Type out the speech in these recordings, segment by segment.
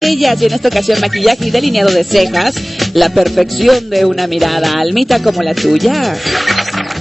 Ellas y en esta ocasión maquillaje y delineado de cejas, la perfección de una mirada almita como la tuya.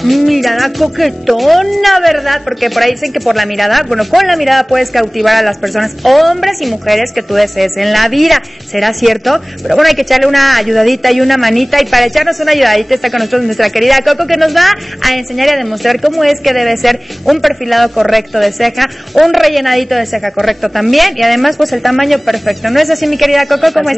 Mirada coquetona, ¿verdad? Porque por ahí dicen que por la mirada, bueno, con la mirada puedes cautivar a las personas, hombres y mujeres que tú desees en la vida. ¿Será cierto? Pero bueno, hay que echarle una ayudadita y una manita. Y para echarnos una ayudadita está con nosotros nuestra querida Coco, que nos va a enseñar y a demostrar cómo es que debe ser un perfilado correcto de ceja, un rellenadito de ceja correcto también, y además, pues el tamaño perfecto. ¿No es así, mi querida Coco? ¿Cómo Así,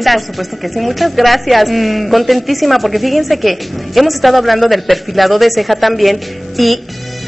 estás? Por supuesto que sí, muchas gracias. Mm. Contentísima porque fíjense que hemos estado hablando del perfilado de ceja también y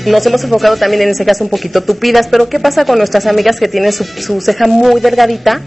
nos hemos enfocado también en cejas un poquito tupidas, pero ¿qué pasa con nuestras amigas que tienen su, su ceja muy delgadita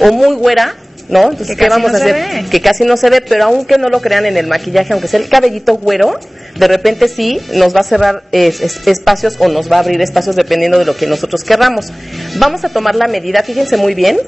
o muy güera? ¿No? Entonces, Que ¿qué vamos no a hacer? Que casi no se ve, pero aunque no lo crean en el maquillaje, aunque sea el cabellito güero, de repente sí nos va a cerrar es- es- espacios o nos va a abrir espacios dependiendo de lo que nosotros querramos. Vamos a tomar la medida, fíjense muy bien,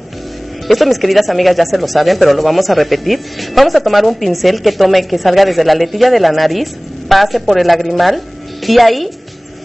esto mis queridas amigas ya se lo saben, pero lo vamos a repetir. Vamos a tomar un pincel que tome, que salga desde la letilla de la nariz, pase por el lagrimal y ahí,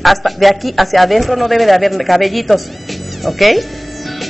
hasta de aquí hacia adentro no debe de haber cabellitos, ¿ok?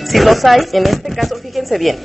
Si los hay, en este caso, fíjense bien.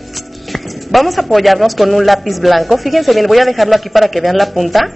Vamos a apoyarnos con un lápiz blanco. Fíjense bien, voy a dejarlo aquí para que vean la punta.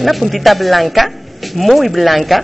Una puntita blanca, muy blanca.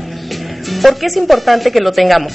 ¿Por qué es importante que lo tengamos?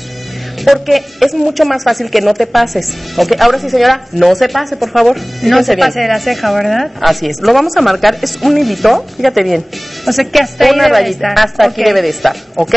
Porque es mucho más fácil que no te pases. ¿Ok? Ahora sí, señora, no se pase, por favor. No se bien. pase de la ceja, ¿verdad? Así es. Lo vamos a marcar. Es un hilito. Fíjate bien. O sea que hasta ahí Una debe de rayita. estar. Hasta aquí debe de estar. ¿Ok?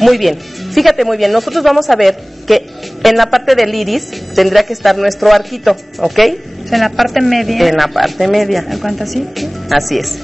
Muy bien. Fíjate muy bien. Nosotros vamos a ver que en la parte del iris tendría que estar nuestro arquito. ¿Ok? En la parte media. En la parte media. ¿A cuánto así? Así es.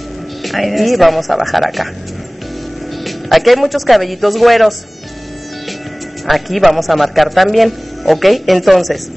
Ahí debe Y estar. vamos a bajar acá. Aquí hay muchos cabellitos güeros. Aquí vamos a marcar también, ¿ok? Entonces,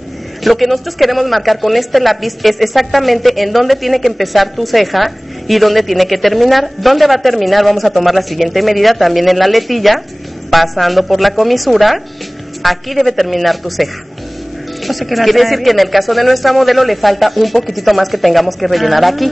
lo que nosotros queremos marcar con este lápiz es exactamente en dónde tiene que empezar tu ceja y dónde tiene que terminar. ¿Dónde va a terminar? Vamos a tomar la siguiente medida también en la letilla, pasando por la comisura. Aquí debe terminar tu ceja. O sea que la Quiere decir que en el caso de nuestra modelo le falta un poquitito más que tengamos que rellenar Ah, aquí.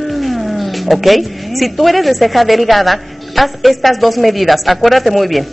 ¿ok? Si tú eres de ceja delgada, haz estas dos medidas, acuérdate muy bien.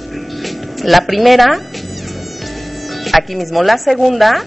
La primera, aquí mismo la segunda,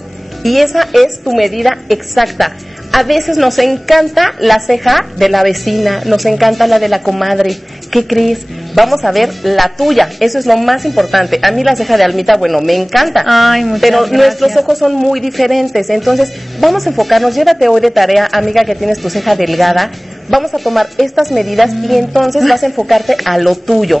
y esa es tu medida exacta. A veces nos encanta la ceja de la vecina, nos encanta la de la comadre. ¿Qué crees? Vamos a ver la tuya, eso es lo más importante. A mí la ceja de almita, bueno, me encanta. Ay, muchas Pero gracias. nuestros ojos son muy diferentes. Entonces, vamos a enfocarnos. Llévate hoy de tarea, amiga, que tienes tu ceja delgada. Vamos a tomar estas medidas y entonces vas a enfocarte a lo tuyo,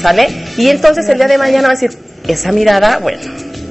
¿sale? Y entonces el día de mañana vas a decir, esa mirada, bueno,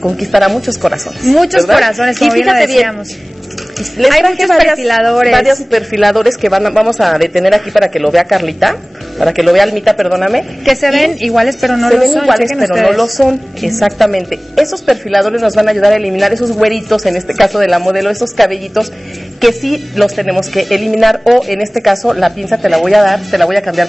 conquistará muchos corazones. Muchos ¿verdad? corazones, Y como bien lo fíjate bien. Les Hay traje varias- perfiladores. Varios perfiladores que van vamos a detener aquí para que lo vea Carlita, para que lo vea Almita, perdóname. Que se Y- ven iguales, pero no se lo ven son. iguales, pero ustedes. no lo son. Exactamente. Esos perfiladores nos van a ayudar a eliminar esos güeritos, en este caso de la modelo, esos cabellitos que sí los tenemos que eliminar. O en este caso, la pinza te la voy a dar, te la voy a cambiar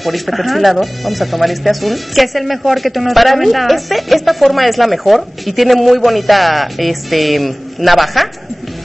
por este Ajá. perfilador. Vamos a tomar este azul. Que es el mejor que tú nos Para mí, este, esta forma es la mejor y tiene muy bonita este, navaja.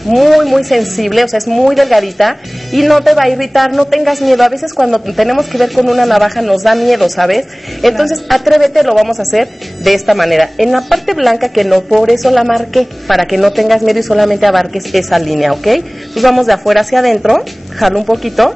Muy, muy sensible, o sea, es muy delgadita y no te va a irritar, no tengas miedo. A veces cuando tenemos que ver con una navaja nos da miedo, ¿sabes? Entonces, atrévete, lo vamos a hacer de esta manera. En la parte blanca, que no, por eso la marqué, para que no tengas miedo y solamente abarques esa línea, ¿ok? Entonces vamos de afuera hacia adentro, jalo un poquito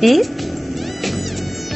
y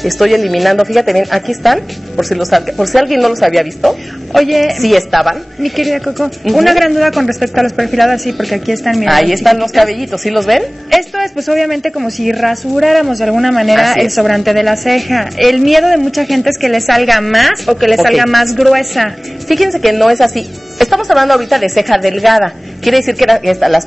estoy eliminando. Fíjate bien, aquí están, por si, los, por si alguien no los había visto, Oye, sí estaban. mi querida Coco, una gran duda con respecto a los perfilados, sí, porque aquí están, mira. Ahí están los cabellitos, ¿sí los ven? Esto es pues obviamente como si rasuráramos de alguna manera el sobrante de la ceja. El miedo de mucha gente es que le salga más o que le salga más gruesa. Fíjense que no es así. Estamos hablando ahorita de ceja delgada. Quiere decir que las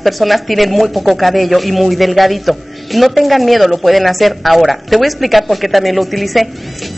personas tienen muy poco cabello y muy delgadito. No tengan miedo, lo pueden hacer ahora. Te voy a explicar por qué también lo utilicé.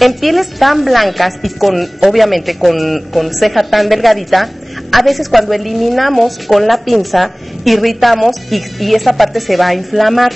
En pieles tan blancas y con, obviamente, con, con ceja tan delgadita, a veces cuando eliminamos con la pinza, irritamos y, y esa parte se va a inflamar.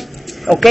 ¿Ok?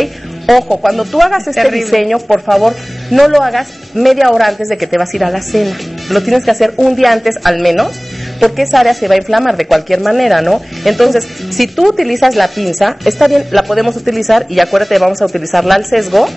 Ojo, cuando tú hagas este Terrible. diseño, por favor, no lo hagas media hora antes de que te vas a ir a la cena. Lo tienes que hacer un día antes al menos, porque esa área se va a inflamar de cualquier manera, ¿no? Entonces, si tú utilizas la pinza, está bien, la podemos utilizar y acuérdate, vamos a utilizarla al sesgo,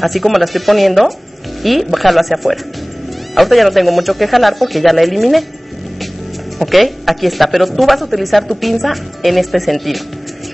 así como la estoy poniendo, y bajarlo hacia afuera. Ahorita ya no tengo mucho que jalar porque ya la eliminé. ¿Ok? Aquí está, pero tú vas a utilizar tu pinza en este sentido.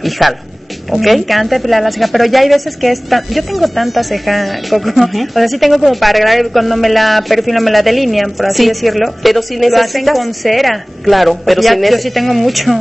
Y jalo. ¿Ok? Me encanta depilar la ceja, pero ya hay veces que es tan- yo tengo tanta ceja, Coco. O sea, sí tengo como para cuando me la perfilo, me la delinean, por así Sí, decirlo. pero si Lo hacen necesitas- con cera. Claro, pero ya, si yo neces- sí tengo mucho.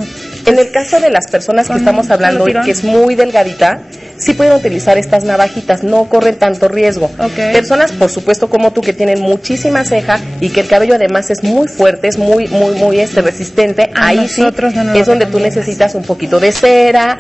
En el caso de las personas que estamos hablando hoy, que es muy delgadita, sí pueden utilizar estas navajitas, no corren tanto riesgo. Ok. Personas, por supuesto, como tú, que tienen muchísima ceja y que el cabello además es muy fuerte, es muy, muy, muy este, resistente, A ahí sí no es donde tú necesitas un poquito de cera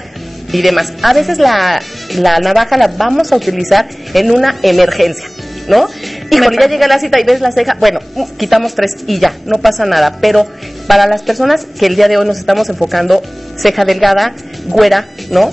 y demás. A veces la, la navaja la vamos a utilizar en una emergencia. ¿No? Híjole, ya llega la cita y ves la ceja, bueno, mm, quitamos tres y ya, no pasa nada. Pero para las personas que el día de hoy nos estamos enfocando, ceja delgada, güera, ¿no?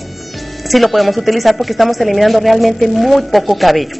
Sí lo podemos utilizar porque estamos eliminando realmente muy poco cabello.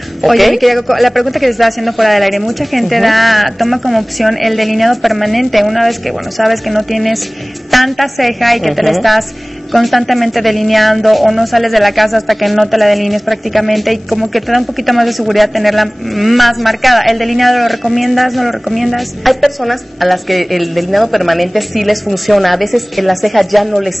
Oye, mi querida Coco, la pregunta que te estaba haciendo fuera del aire, mucha gente da, toma como opción el delineado permanente, una vez que, bueno, sabes que no tienes tanta ceja y que te la estás constantemente delineando o no sales de la casa hasta que no te la delinees prácticamente y como que te da un poquito más de seguridad tenerla más marcada. ¿El delineado lo recomiendas, no lo recomiendas? Hay personas a las que el delineado permanente sí les funciona. A veces en la ceja ya no les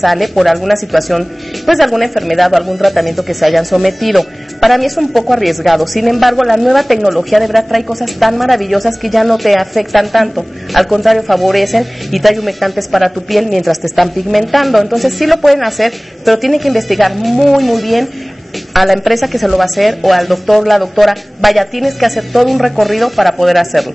sale por alguna situación, pues de alguna enfermedad o algún tratamiento que se hayan sometido. Para mí es un poco arriesgado. Sin embargo, la nueva tecnología de verdad trae cosas tan maravillosas que ya no te afectan tanto. Al contrario, favorecen y trae humectantes para tu piel mientras te están pigmentando. Entonces sí lo pueden hacer, pero tienen que investigar muy, muy bien a la empresa que se lo va a hacer o al doctor, la doctora, vaya, tienes que hacer todo un recorrido para poder hacerlo.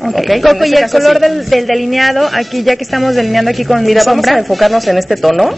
Ok. ¿ok? En Coco, y el caso, color sí. del, del delineado, aquí ya que estamos delineando aquí con Mira, vamos sombra, a enfocarnos en este tono.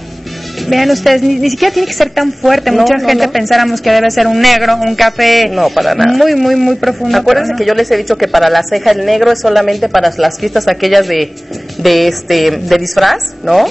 Vean ustedes, ni, ni siquiera tiene que ser tan fuerte. No, Mucha no, gente no. pensáramos que debe ser un negro, un café No, para nada. muy, muy, muy profundo. Acuérdense que yo les he dicho que para la ceja el negro es solamente para las fiestas aquellas de, de este de disfraz, ¿no?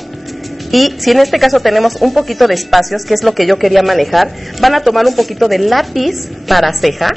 Y si en este caso tenemos un poquito de espacios, que es lo que yo quería manejar, van a tomar un poquito de lápiz para ceja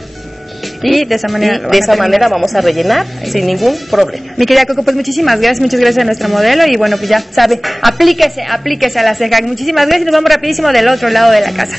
Y de esa manera. de esa manera vamos a rellenar sin ningún problema. Mi querida Coco, pues muchísimas gracias, muchas gracias a nuestra modelo y bueno, pues ya sabe, aplíquese, aplíquese a la ceja. Muchísimas gracias y nos vamos rapidísimo del otro lado de la casa.